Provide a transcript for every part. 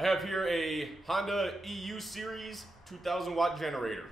I have here a Honda EU Series 2000 watt generator.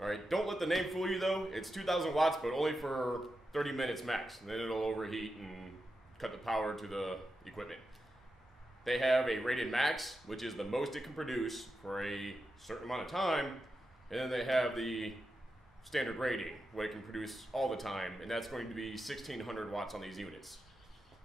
All right, don't let the name fool you though. It's 2000 watts, but only for 30 minutes max. And then it'll overheat and cut the power to the equipment. They have a rated max, which is the most it can produce for a certain amount of time. And then they have the standard rating, what it can produce all the time, and that's going to be 1600 watts on these units.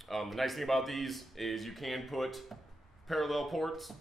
Um, the nice thing about these is you can put parallel ports,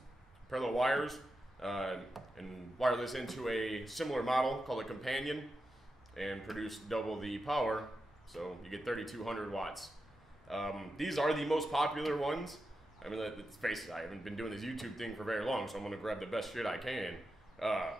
parallel wires, uh, and wire this into a similar model called a companion and produce double the power. So you get 3200 watts. Um, these are the most popular ones. I mean, let's face it, I haven't been doing this YouTube thing for very long, so I'm going to grab the best shit I can. Uh,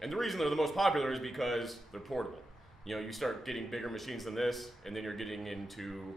and the reason they're the most popular is because they're portable. You know, you start getting bigger machines than this, and then you're getting into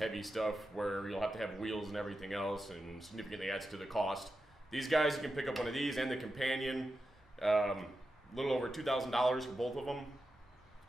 heavy stuff where you'll have to have wheels and everything else, and significantly adds to the cost. These guys, you can pick up one of these and the companion, um, a little over two thousand dollars for both of them.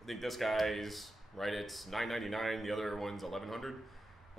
I think this guy's right; it's nine ninety nine. The other one's eleven hundred.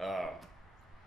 Uh,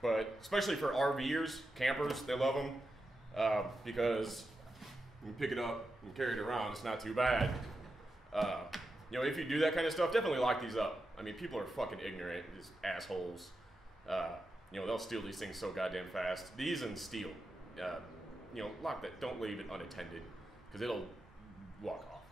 but especially for RVers, campers, they love them uh, because you pick it up and carry it around. It's not too bad. Uh, you know, if you do that kind of stuff, definitely lock these up. I mean, people are fucking ignorant, just assholes. Uh, you know, they'll steal these things so goddamn fast. These and steel. Uh, you know, lock that. Don't leave it unattended because it'll walk off,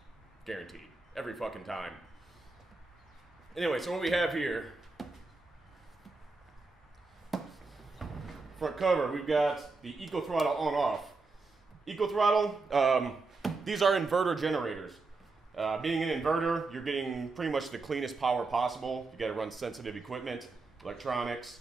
guaranteed, every fucking time. Anyway, so what we have here. Front cover, we've got the Eco Throttle on off. Eco Throttle, um, these are inverter generators. Uh, being an inverter, you're getting pretty much the cleanest power possible. You got to run sensitive equipment, electronics.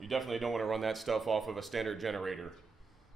You definitely don't want to run that stuff off of a standard generator.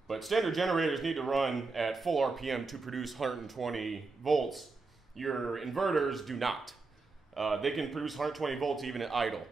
But standard generators need to run at full RPM to produce 120 volts. Your inverters do not. Uh, they can produce 120 volts even at idle.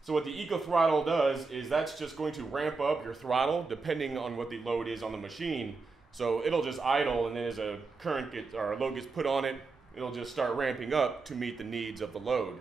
So what the Eco Throttle does is that's just going to ramp up your throttle depending on what the load is on the machine so it'll just idle, and then as a current gets or a load gets put on it, it'll just start ramping up to meet the needs of the load.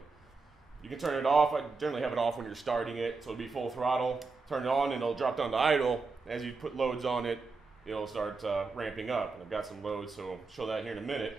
You can turn it off. I generally have it off when you're starting it, so it'll be full throttle. Turn it on, and it'll drop down to idle. As you put loads on it, it'll start uh, ramping up. And I've got some loads, so I'll show that here in a minute.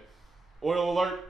Oil alert.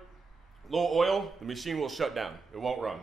Low oil, the machine will shut down. It won't run.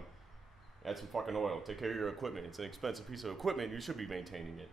Add some fucking oil. Take care of your equipment. It's an expensive piece of equipment. You should be maintaining it.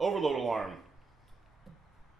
Overload alarm.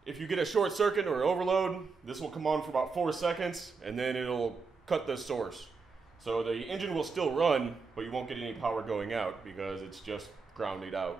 If you get a short circuit or overload, this will come on for about four seconds and then it'll cut the source. So the engine will still run, but you won't get any power going out because it's just grounded out.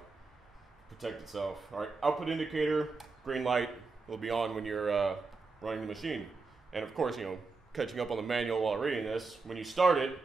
Protect itself. All right, output indicator, green light will be on when you're uh, running the machine. And of course, you know, catching up on the manual while reading this, when you start it,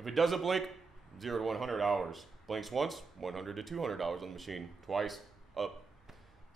if it doesn't blink, zero to 100 hours. Blinks once, 100 to 200 hours on the machine. Twice, up.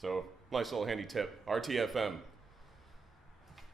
So Nice little handy tip. RTFM.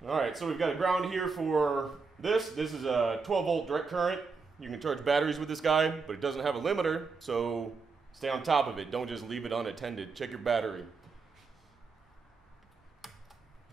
All right, so we've got a ground here for this. This is a 12 volt direct current. You can charge batteries with this guy, but it doesn't have a limiter, so stay on top of it. Don't just leave it unattended. Check your battery.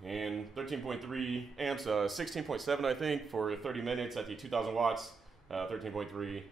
And 13.3 amps, uh, 16.7 I think for 30 minutes at the 2000 watts, uh, 13.3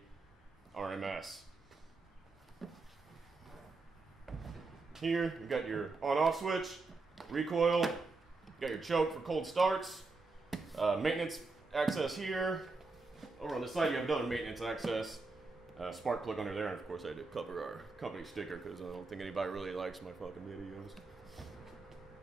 RMS. Here, you've got your on-off switch, recoil, you got your choke for cold starts, uh, maintenance access here. Over on the side, you have another maintenance access, uh, spark plug under there, and of course I had to cover our company sticker because I don't think anybody really likes my fucking videos.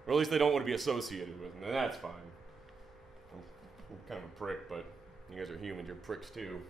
Or at least they don't want to be associated with them, and that's fine. I'm, I'm kind of a prick, but you guys are humans, you're pricks too.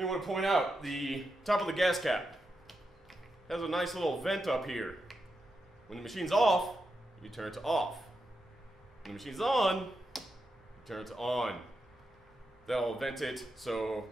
I want to point out the top of the gas cap has a nice little vent up here. When the machine's off, you turn it to off. When the machine's on, you turn it to on. That'll vent it so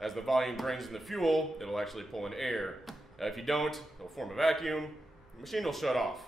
as the volume drains in the fuel, it'll actually pull in air. Uh, if you don't, it'll form a vacuum. The machine will shut off.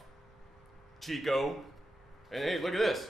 Chico. And hey, look at this.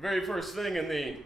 Very first thing in the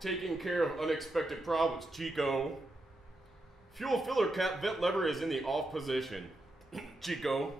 taking care of unexpected problems, Chico Fuel filler cap vent lever is in the off position. Chico.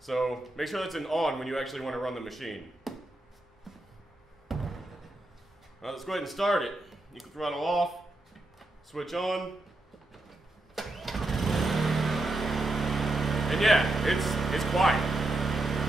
So make sure that's an on when you actually want to run the machine. Now let's go ahead and start it. You can throttle off, switch on. And yeah, it's it's quiet.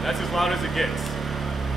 That's as loud as it gets.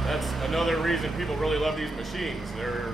That's another reason people really love these machines. They're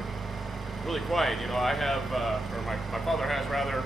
really quiet. You know, I have, uh, or my, my father has rather,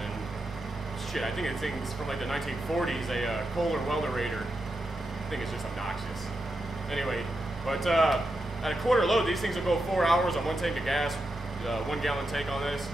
and shit, I think it's things from like the 1940s, a uh, Kohler Welderator. I think it's just obnoxious. Anyway, but uh, at a quarter load, these things will go four hours on one tank of gas, uh, one gallon tank on this.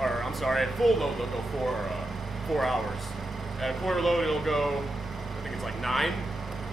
Or I'm sorry, at full load they'll go four uh, four hours. At a quarter load it'll go, I think it's like nine.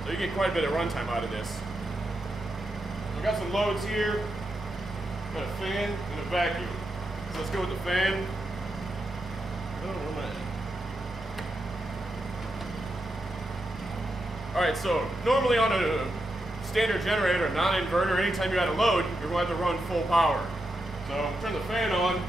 So you get quite a bit of runtime out of this. We got some loads here. Got a fan and a vacuum. So let's go with the fan. Oh, where am I? All right, so normally on a standard generator, non-inverter, anytime you add a load, you're going to have to run full power. So turn the fan on,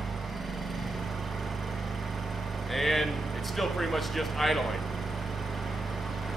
and it's still pretty much just idling.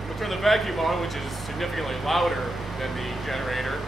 We'll turn the vacuum on, which is significantly louder than the generator.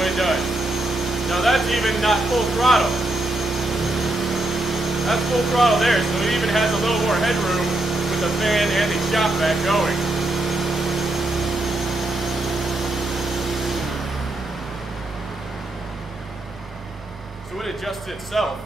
It does. Now that's even not full throttle. That's full throttle there, so it even has a little more headroom with the fan and the shop vac going. So it adjusts itself.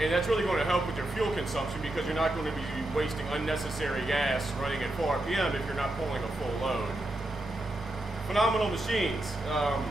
And that's really going to help with your fuel consumption because you're not going to be wasting unnecessary gas running at 4 RPM if you're not pulling a full load. Phenomenal machines. Um,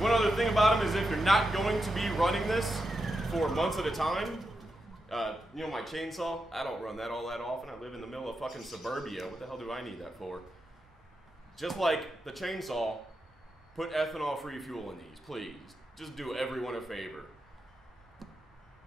one other thing about them is if you're not going to be running this for months at a time, uh, you know my chainsaw? I don't run that all that often. I live in the middle of fucking suburbia. What the hell do I need that for? Just like the chainsaw, put ethanol-free fuel in these, please. Just do everyone a favor.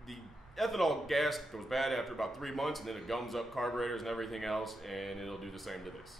The ethanol gas goes bad after about three months, and then it gums up carburetors and everything else, and it'll do the same to this.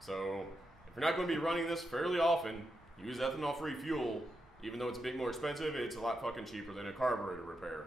So if you're not going to be running this fairly often, use ethanol-free fuel. Even though it's a bit more expensive, it's a lot fucking cheaper than a carburetor repair.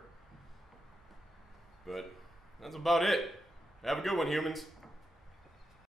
But that's about it. Have a good one, humans.